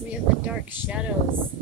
Me of the dark shadows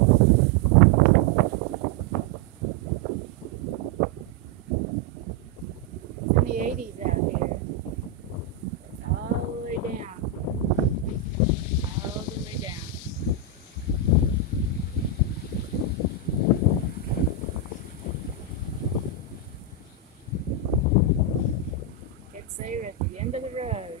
Gets there at the end of the road.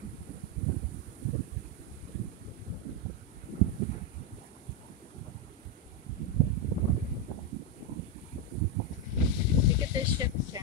Look at this ship turn.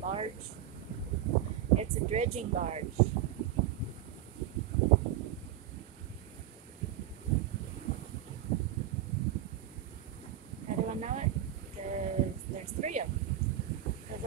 barge. It's a dredging barge.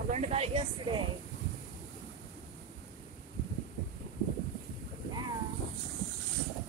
Learned about it yesterday. Now,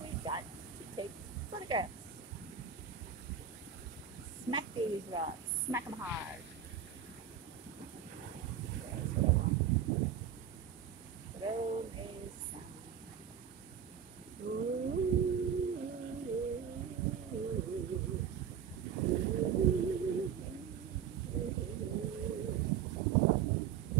we got to take. Smack these rocks. Smack them hard.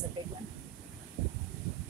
Comes the big one.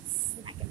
Smack it.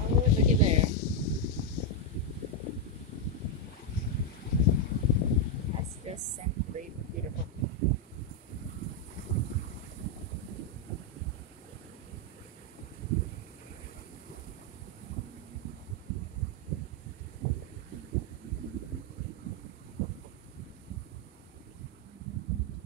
Oh, looky there. Just simply beautiful.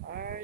Far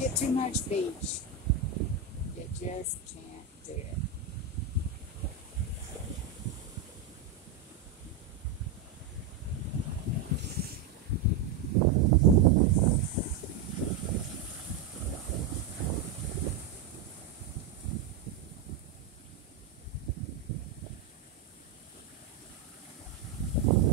get too much beach. You just can't.